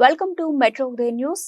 Welcome to metro Udaya news.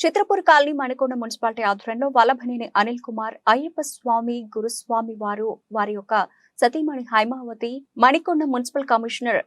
Chitrapur colony Manikonda municipality ఆధ్వర్యంలో వల్లభనేని అనిల్ కుమార్ అయ్యప్ప స్వామి గురుస్వామి వారు వారి యొక్క సతీమణి Haimavathi Manikonda municipal commissioner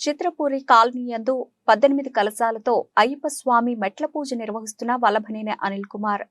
Chitrapuri colony యందు పద్దెనిమిది కలశాలతో అయ్యప్ప స్వామి మెట్ల పూజ నిర్వహిస్తున్న వల్లభనేని అనిల్ కుమార్.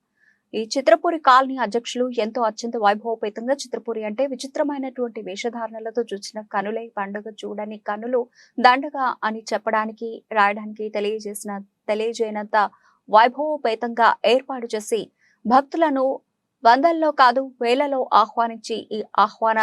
ఈ చిత్రపూరి కాలనీ అధ్యక్షులు ఎంతో అత్యంత వైభవపేతంగా చిత్రపూరి అంటే విచిత్రమైనటువంటి వేషధారణలతో చూసిన కనులే పండుగ చూడని కనులు దండగా అని చెప్పడానికి రాయడానికి తెలియజేసిన తెలియజేయనంత వైభవోపేతంగా ఏర్పాటు చేసి భక్తులను వందల్లో కాదు వేలలో ఆహ్వానించి ఈ ఆహ్వాన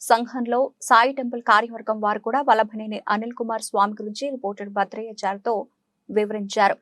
సంఘంలో సాయి టెంపుల్ కార్యవర్గం వారు కూడా వల్లభనేని అనిల్ కుమార్ స్వామి గురించి రిపోర్టర్ భద్రయ్యాచారితో వివరించారు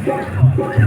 Thank you.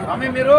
స్వామి మీరు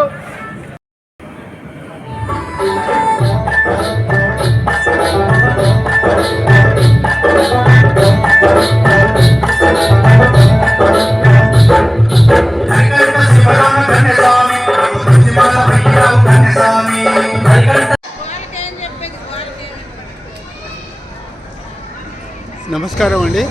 నమస్కారం అండి.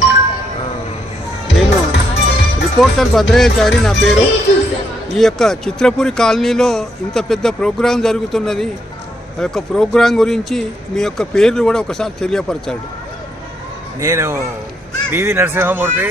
నేను రిపోర్టర్ భద్రయ్యాచారి నా పేరు. ఈ యొక్క చిత్రపురి కాలనీలో ఇంత పెద్ద ప్రోగ్రాం జరుగుతున్నది. ఆ యొక్క ప్రోగ్రాం గురించి మీ యొక్క పేర్లు కూడా ఒకసారి తెలియపరచాడు. నేను బివి నరసింహమూర్తి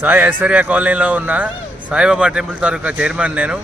సాయి ఐశ్వర్య కాలనీలో ఉన్న సాయిబాబా టెంపుల్ తాలూకా చైర్మన్ నేను.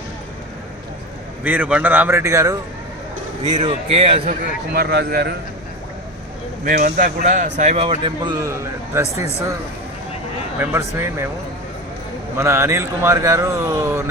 వీరు బండ రామరెడ్డి గారు వీరు కె అశోక్ కుమార్ రాజు గారు మేమంతా కూడా సాయిబాబా టెంపుల్ ట్రస్టీస్ మెంబర్స్ని మేము. మన అనిల్ కుమార్ గారు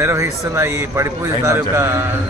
నిర్వహిస్తున్న ఈ పడి పూజ తాలూకా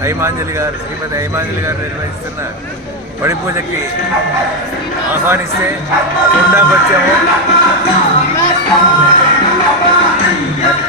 హైమాంజలి గారు శ్రీమతి హైమాంజలి గారు నిర్వహిస్తున్న పడి పూజకి ఆహ్వానిస్తే చూడడానికి వచ్చాము.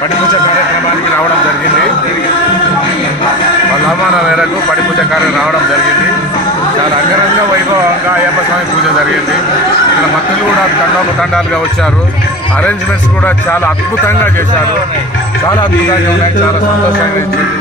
పడిపూజ కార్యక్రమానికి రావడం జరిగింది. వాళ్ళ ఆహ్వానం మేరకు పడిపూజ కార్యం రావడం జరిగింది. చాలా అంగరంగ వైభవంగా అయ్యప్ప స్వామి పూజ జరిగింది. ఇక్కడ భక్తులు కూడా తండాలు తండాలుగా వచ్చారు. అరేంజ్మెంట్స్ కూడా చాలా అద్భుతంగా చేశారు. చాలా అద్భుతంగా ఉన్నాయి. చాలా సంతోషంగా ఇచ్చింది.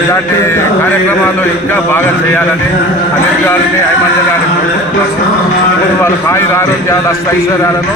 ఇలాంటి కార్యక్రమాలు ఇంకా బాగా చేయాలని అనిల్ గారిని హైమంజ గారిని వాళ్ళ ఆయుర ఆరోగ్యాలు ఐశ్వర్యాలను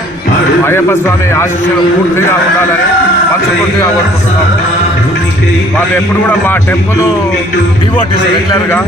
అయ్యప్ప స్వామి ఆశీస్సులు పూర్తిగా ఉండాలని మనస్ఫూర్తిగా కోరుకుంటున్నాము వాళ్ళు ఎప్పుడు కూడా మా టెంపుల్ డివోటీస్ రెగ్యులర్గా.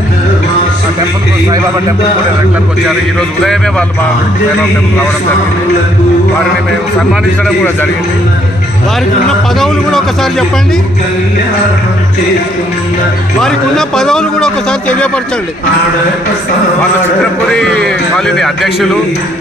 ఆ టెంపుల్ సాయిబాబా టెంపుల్ కూడా రెగ్యులర్గా వచ్చారు. ఈ రోజు ఉదయమే వాళ్ళు మా సాయిబాబా టెంపుల్ రావడం జరిగింది. వారిని మేము సన్మానించడం కూడా జరిగింది. వారికి ఉన్న పదవులు కూడా ఒకసారి చెప్పండి. వారికి ఉన్న పదవులు కూడా ఒకసారి తెలియపరచండి. వాళ్ళ చిత్రపురి కాలనీ అధ్యక్షులు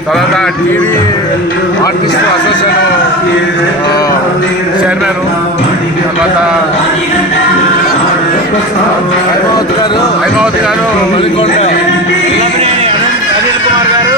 తర్వాత టీవీ ఆర్టిస్ట్ అసోసియేషన్ చైర్మన్ తర్వాత హైమావతి గారు. హైమావతి గారు మలికొండ అనిల్ కుమార్ గారు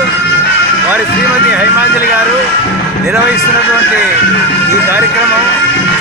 వారి శ్రీమతి హైమాంజలి గారు నిర్వహిస్తున్నటువంటి ఈ కార్యక్రమం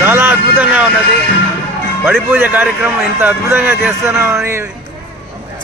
చాలా అద్భుతంగా ఉన్నది. బడి పూజ కార్యక్రమం ఇంత అద్భుతంగా చేస్తున్నామని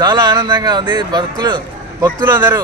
చాలా ఆనందంగా ఉంది. భక్తులు భక్తులందరూ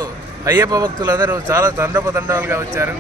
అయ్యప్ప భక్తులందరూ చాలా తండోపతండాలుగా వచ్చారు.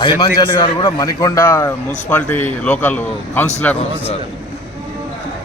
హైమంజలి గారు కూడా మణికొండ మున్సిపాలిటీ లోకల్ కౌన్సిలర్.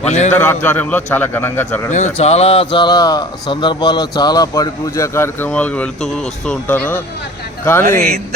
వాళ్ళిద్దరు ఆధ్వర్యంలో చాలా ఘనంగా జరగడం నేను. చాలా చాలా సందర్భాల్లో చాలా పడి పూజ కార్యక్రమాలకు వెళుతూ వస్తూ ఉంటాను కానీ ఇంత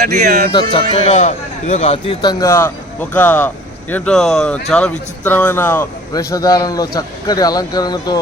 చక్కగా ఇది ఒక అతీతంగా ఒక ఏంటో చాలా విచిత్రమైన వేషధారణలో చక్కటి అలంకరణతో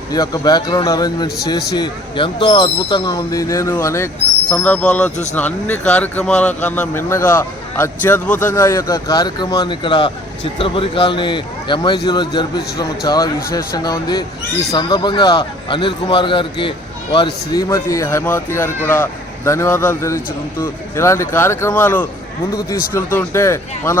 ఈ యొక్క బ్యాక్గ్రౌండ్ అరేంజ్మెంట్స్ చేసి ఎంతో అద్భుతంగా ఉంది నేను అనేక సందర్భాల్లో చూసిన అన్ని కార్యక్రమాల కన్నా మిన్నగా అత్యద్భుతంగా ఈ యొక్క కార్యక్రమాన్ని ఇక్కడ చిత్రపురి కాలనీ ఎంఐజీలో జరిపించడం చాలా విశేషంగా ఉంది. ఈ సందర్భంగా అనిల్ కుమార్ గారికి వారి శ్రీమతి హైమావతి గారికి కూడా ధన్యవాదాలు తెలియచుకుంటూ ఇలాంటి కార్యక్రమాలు ముందుకు తీసుకెళ్తూ ఉంటే మన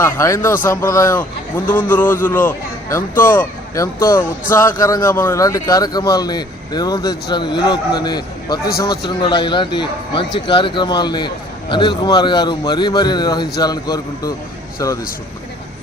హైందవ సాంప్రదాయం ముందు ముందు రోజుల్లో ఎంతో ఎంతో ఉత్సాహకరంగా మనం ఇలాంటి కార్యక్రమాలని నిర్వర్తించడానికి వీలవుతుందని ప్రతి సంవత్సరం కూడా ఇలాంటి మంచి కార్యక్రమాలని అనిల్ కుమార్ గారు మరీ మరీ నిర్వహించాలని కోరుకుంటూ సెలవు తీసుకుంటున్నాను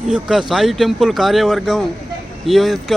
ఈ యొక్క సాయి టెంపుల్ కార్యవర్గం ఈ యొక్క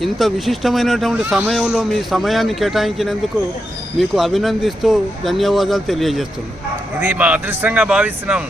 ఇంత విశిష్టమైనటువంటి సమయంలో మీ సమయాన్ని కేటాయించినందుకు మీకు అభినందిస్తూ ధన్యవాదాలు తెలియజేస్తున్నాను ఇది మా అదృష్టంగా భావిస్తున్నాం.